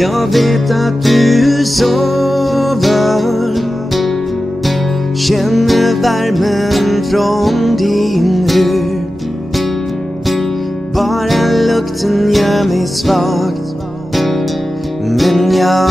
Jag vet att du sover. Känner värmen från din hud. Bara lukten gör mig svag. Men jag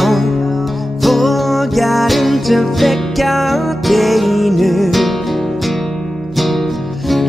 vågar inte väcka dig nu.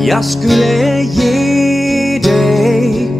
Jag skulle ge dig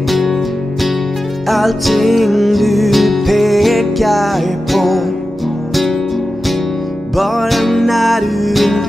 allting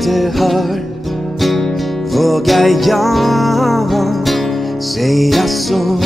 inte hör vågar jag säga så.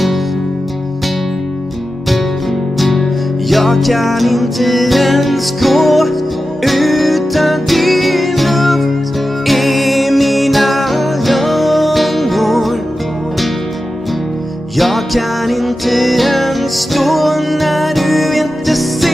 Jag kan inte ens gå utan din luft i mina lungor. Jag kan inte ens stå när du inte ser.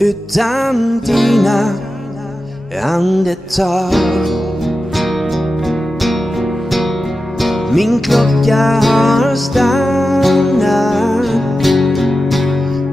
Utan dina andetag. Min klocka har stannat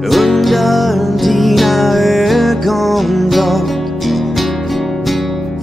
under dina ögonlock.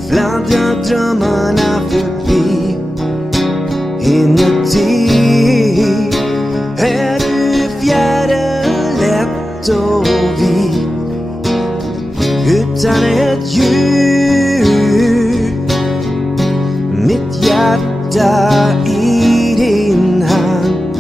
Fladdrar drömmarna förbi Inuti. Är du fjärde lätt och hjärta i din hand.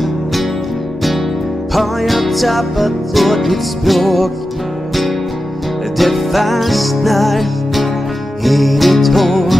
Har jag tappat bort mitt språk? Det fastnar i ditt hår.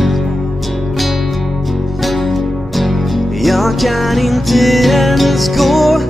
Jag kan inte ens gå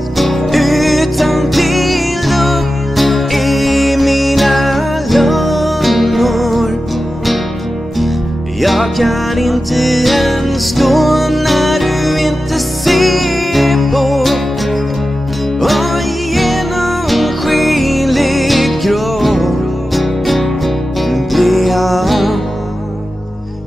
utan din luft i mina lungor. Jag kan inte ens stå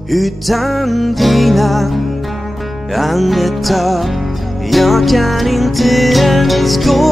utan dina andetag Jag kan inte ens gå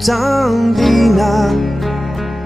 utan dina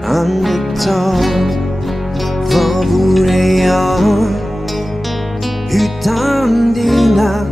andetag Vad vore jag? Utan dina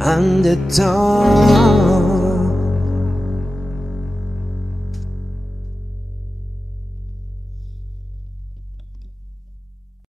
andetag.